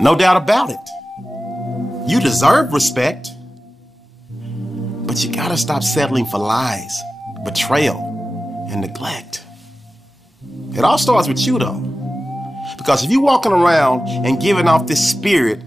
No doubt about it. You deserve respect. But you gotta stop settling for lies, betrayal, and neglect. It all starts with you though. Because if you're walking around and giving off this spirit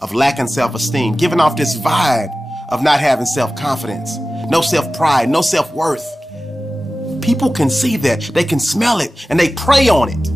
of lacking self esteem, giving off this vibe of not having self confidence, no self pride, no self worth, people can see that. They can smell it and they prey on it.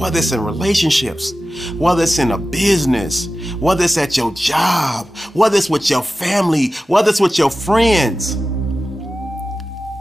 Whether it's in relationships, whether it's in a business, whether it's at your job, whether it's with your family, whether it's with your friends.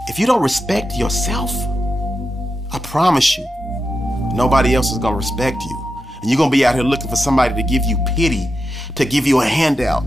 If you don't respect yourself, I promise you, nobody else is going to respect you. And you're going to be out here looking for somebody to give you pity, to give you a handout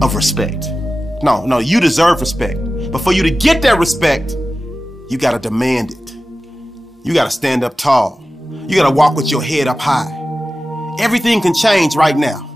of respect. No, no, you deserve respect. But for you to get that respect, you got to demand it. You got to stand up tall. You got to walk with your head up high. Everything can change right now.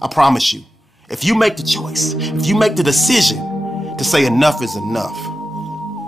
I promise you. If you make the choice, if you make the decision to say enough is enough,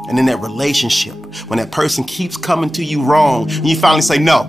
and in that relationship, when that person keeps coming to you wrong, and you finally say, no,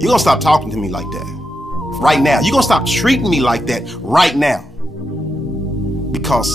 you're gonna stop talking to me like that right now. You're gonna stop treating me like that right now because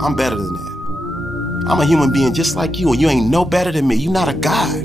I'm better than that. I'm a human being just like you, and you ain't no better than me. You're not a God.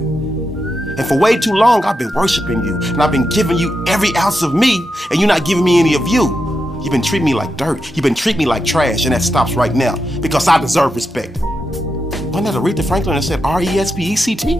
And for way too long, I've been worshiping you, and I've been giving you every ounce of me, and you're not giving me any of you. You've been treating me like dirt. You've been treating me like trash, and that stops right now because I deserve respect. Wasn't that Aretha Franklin that said R E S P E C T?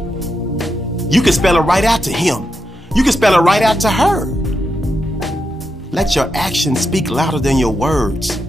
You can spell it right out to him. You can spell it right out to her. Let your actions speak louder than your words.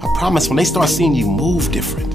I promise when they start seeing you move different,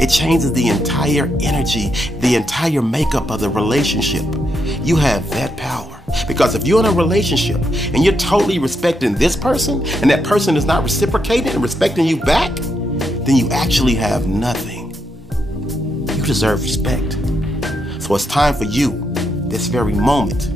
it changes the entire energy, the entire makeup of the relationship. You have that power. Because if you're in a relationship and you're totally respecting this person and that person is not reciprocating and respecting you back, then you actually have nothing. You deserve respect. So it's time for you, this very moment,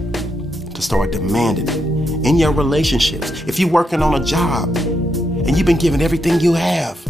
to start demanding it in your relationships. If you're working on a job and you've been giving everything you have,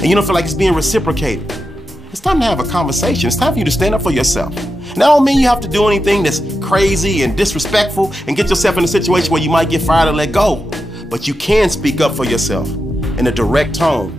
and you don't feel like it's being reciprocated, it's time to have a conversation. It's time for you to stand up for yourself. And that don't mean you have to do anything that's crazy and disrespectful and get yourself in a situation where you might get fired or let go. But you can speak up for yourself in a direct tone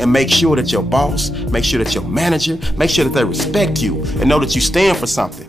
and make sure that your boss, make sure that your manager, make sure that they respect you and know that you stand for something.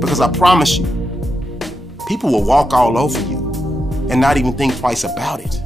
Because I promise you, people will walk all over you and not even think twice about it.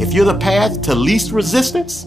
If you're the path to least resistance,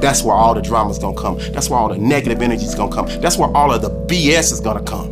that's where all the drama's gonna come. That's where all the negative energy's gonna come. That's where all of the BS is gonna come.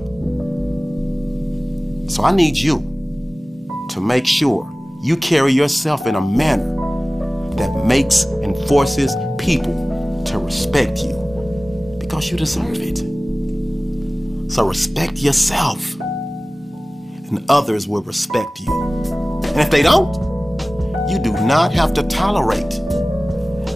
So I need you to make sure you carry yourself in a manner that makes and forces people to respect you because you deserve it. So respect yourself, and others will respect you. And if they don't, you do not have to tolerate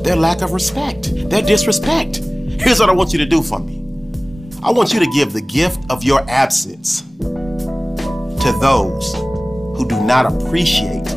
their lack of respect, their disrespect. Here's what I want you to do for me I want you to give the gift of your absence to those who do not appreciate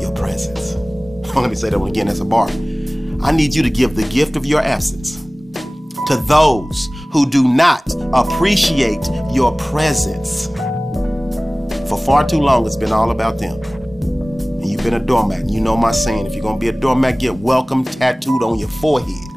your presence. Let me say that one again as a bar. I need you to give the gift of your absence to those who do not appreciate your presence. For far too long, it's been all about them you've been a doormat, you know my saying, if you're gonna be a doormat, get welcome tattooed on your forehead.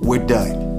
We're done.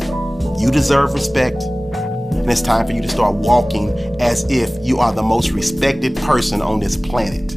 You deserve respect, and it's time for you to start walking as if you are the most respected person on this planet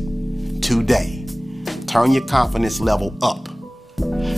today. Turn your confidence level up.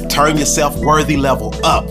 Turn your self-worthy level up.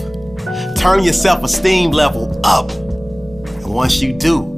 Turn your self-esteem level up. And once you do,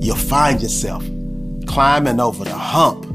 you'll find yourself climbing over the hump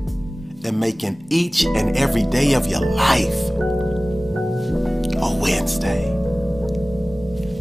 and making each and every day of your life a WINSday.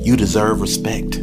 You deserve respect.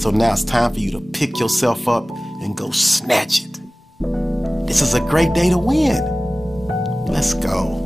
So now it's time for you to pick yourself up and go snatch it. This is a great day to win. Let's go.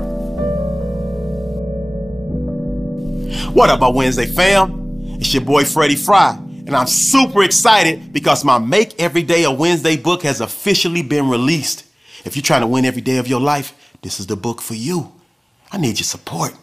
What up, my WINSday fam? It's your boy Freddy Fri, and I'm super excited because my Make Every Day a WINSday book has officially been released. If you're trying to win every day of your life, this is the book for you. I need your support.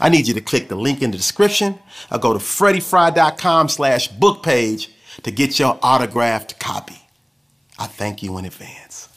I need you to click the link in the description or go to freddyfri.com slash book page to get your autographed copy. I thank you in advance.